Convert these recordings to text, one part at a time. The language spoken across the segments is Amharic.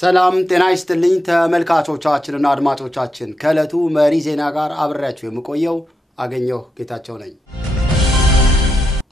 ሰላም ጤና ይስጥልኝ ተመልካቾቻችንና አድማጮቻችን፣ ከዕለቱ መሪ ዜና ጋር አብሬያችሁ የምቆየው አገኘሁ ጌታቸው ነኝ።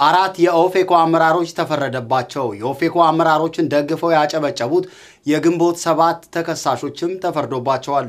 አራት የኦፌኮ አመራሮች ተፈረደባቸው። የኦፌኮ አመራሮችን ደግፈው ያጨበጨቡት የግንቦት ሰባት ተከሳሾችም ተፈርዶባቸዋል።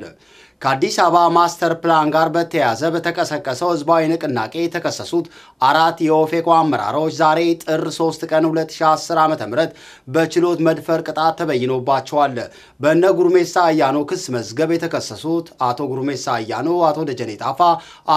ከአዲስ አበባ ማስተር ፕላን ጋር በተያያዘ በተቀሰቀሰው ህዝባዊ ንቅናቄ የተከሰሱት አራት የኦፌኮ አመራሮች ዛሬ ጥር 3 ቀን 2010 ዓ ም በችሎት መድፈር ቅጣት ተበይኖባቸዋል። በእነ ጉርሜሳ አያኖ ክስ መዝገብ የተከሰሱት አቶ ጉርሜሳ አያኖ፣ አቶ ደጀኔ ጣፋ፣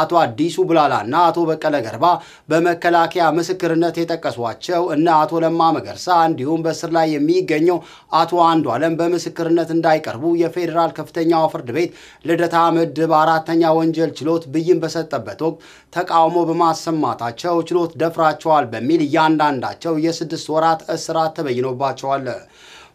አቶ አዲሱ ቡላላ እና አቶ በቀለ ገርባ በመከላከያ ምስክርነት የጠቀሷቸው እነ አቶ ለማ መገርሳ እንዲሁም በስር ላይ የሚገኘው አቶ አንዱ ዓለም በምስክርነት እንዳይቀርቡ የፌዴራል ከፍተኛው ፍርድ ቤት ልደታ ምድብ አራተኛ ወንጀል ችሎት ብይን በሰጠበት ወቅት ተቃውሞ በማሰማታቸው ችሎት ደፍራቸዋል በሚል እያንዳንዳቸው የስድስት ወራት እስራት ተበይኖባቸዋል።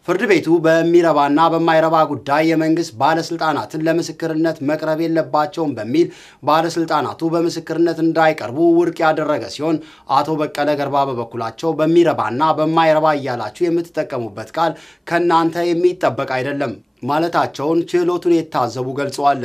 ፍርድ ቤቱ በሚረባና በማይረባ ጉዳይ የመንግስት ባለስልጣናትን ለምስክርነት መቅረብ የለባቸውም በሚል ባለስልጣናቱ በምስክርነት እንዳይቀርቡ ውድቅ ያደረገ ሲሆን አቶ በቀለ ገርባ በበኩላቸው በሚረባና በማይረባ እያላችሁ የምትጠቀሙበት ቃል ከእናንተ የሚጠበቅ አይደለም ማለታቸውን ችሎቱን የታዘቡ ገልጸዋል።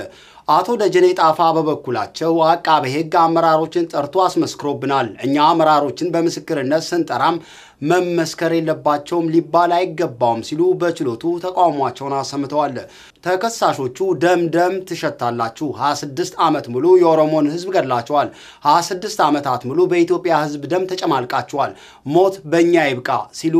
አቶ ደጀኔ ጣፋ በበኩላቸው አቃቤ ሕግ አመራሮችን ጠርቶ አስመስክሮብናል። እኛ አመራሮችን በምስክርነት ስንጠራም መመስከር የለባቸውም ሊባል አይገባውም ሲሉ በችሎቱ ተቃውሟቸውን አሰምተዋል። ተከሳሾቹ ደም ደም ትሸታላችሁ፣ 26 ዓመት ሙሉ የኦሮሞን ሕዝብ ገድላችኋል፣ 26 ዓመታት ሙሉ በኢትዮጵያ ሕዝብ ደም ተጨማልቃችኋል፣ ሞት በእኛ ይብቃ ሲሉ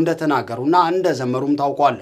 እንደተናገሩና እንደዘመሩም ታውቋል።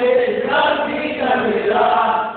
grande es la vida, que la.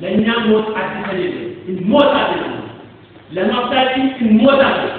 ለእኛ ሞት አዲስ እንሞታለን፣ ለመብታችን እንሞታለን።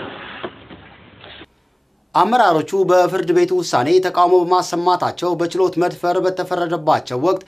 አመራሮቹ በፍርድ ቤቱ ውሳኔ ተቃውሞ በማሰማታቸው በችሎት መድፈር በተፈረደባቸው ወቅት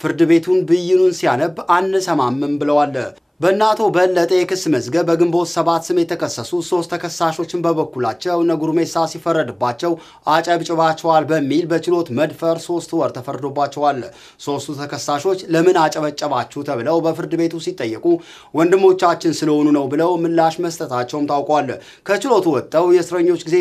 ፍርድ ቤቱን ብይኑን ሲያነብ አንሰማምም ብለዋል። በእነ አቶ በለጠ የክስ መዝገብ በግንቦት ሰባት ስም የተከሰሱ ሶስት ተከሳሾችን በበኩላቸው እነ ጉርሜሳ ሲፈረድባቸው አጨብጭባቸዋል በሚል በችሎት መድፈር ሶስት ወር ተፈርዶባቸዋል። ሶስቱ ተከሳሾች ለምን አጨበጨባችሁ ተብለው በፍርድ ቤቱ ሲጠየቁ ወንድሞቻችን ስለሆኑ ነው ብለው ምላሽ መስጠታቸውም ታውቋል። ከችሎቱ ወጥተው የእስረኞች ጊዜ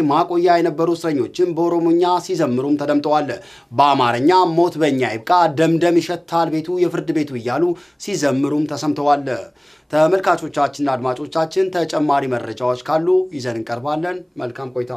ማቆያ የነበሩ እስረኞችም በኦሮሞኛ ሲዘምሩም ተደምጠዋል። በአማርኛ ሞት በእኛ ይብቃ፣ ደምደም ይሸታል ቤቱ የፍርድ ቤቱ እያሉ ሲዘምሩም ተሰምተዋል። ተመልካቾቻችንና አድማጮቻችን ተጨማሪ መረጃዎች ካሉ ይዘን እንቀርባለን። መልካም ቆይታ